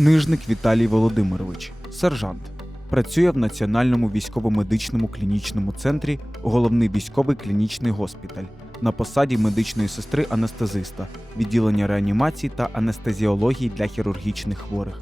Нижник Віталій Володимирович, сержант. Працює в Національному військово-медичному клінічному центрі головний військовий клінічний госпіталь на посаді медичної сестри анестезиста, відділення реанімації та анестезіології для хірургічних хворих.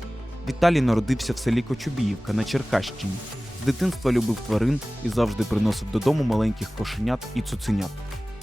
Віталій народився в селі Кочубіївка на Черкащині. З дитинства любив тварин і завжди приносив додому маленьких кошенят і цуценят.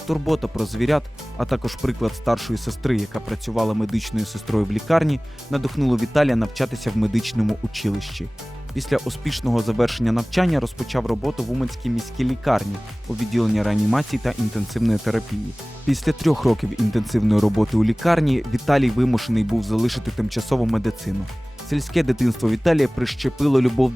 Турбота про звірят, а також приклад старшої сестри, яка працювала медичною сестрою в лікарні, надихнуло Віталія навчатися в медичному училищі. Після успішного завершення навчання розпочав роботу в Уманській міській лікарні у відділенні реанімації та інтенсивної терапії. Після трьох років інтенсивної роботи у лікарні Віталій вимушений був залишити тимчасову медицину. Сільське дитинство Віталія прищепило любов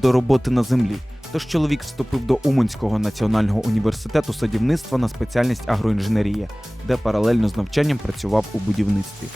до роботи на землі. Тож чоловік вступив до Уманського національного університету садівництва на спеціальність агроінженерія, де паралельно з навчанням працював у будівництві.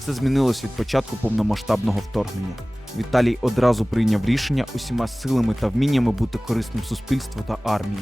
Все змінилось від початку повномасштабного вторгнення. Віталій одразу прийняв рішення усіма силами та вміннями бути корисним суспільству та армії.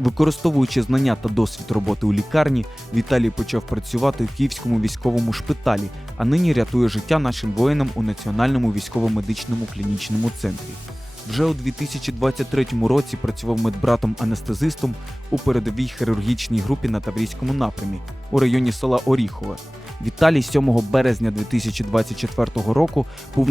Використовуючи знання та досвід роботи у лікарні, Віталій почав працювати у Київському військовому шпиталі, а нині рятує життя нашим воїнам у Національному військово-медичному клінічному центрі. Вже у 2023 році працював медбратом-анестезистом у передовій хірургічній групі на Таврійському напрямі у районі села Оріхове. Віталій 7 березня 2024 року був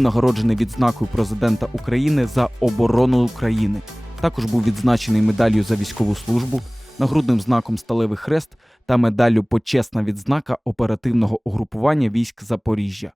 нагороджений відзнакою президента України за оборону України. Також був відзначений медаллю за військову службу, нагрудним знаком Сталевий Хрест та медаллю Почесна відзнака оперативного угрупування військ Запоріжжя.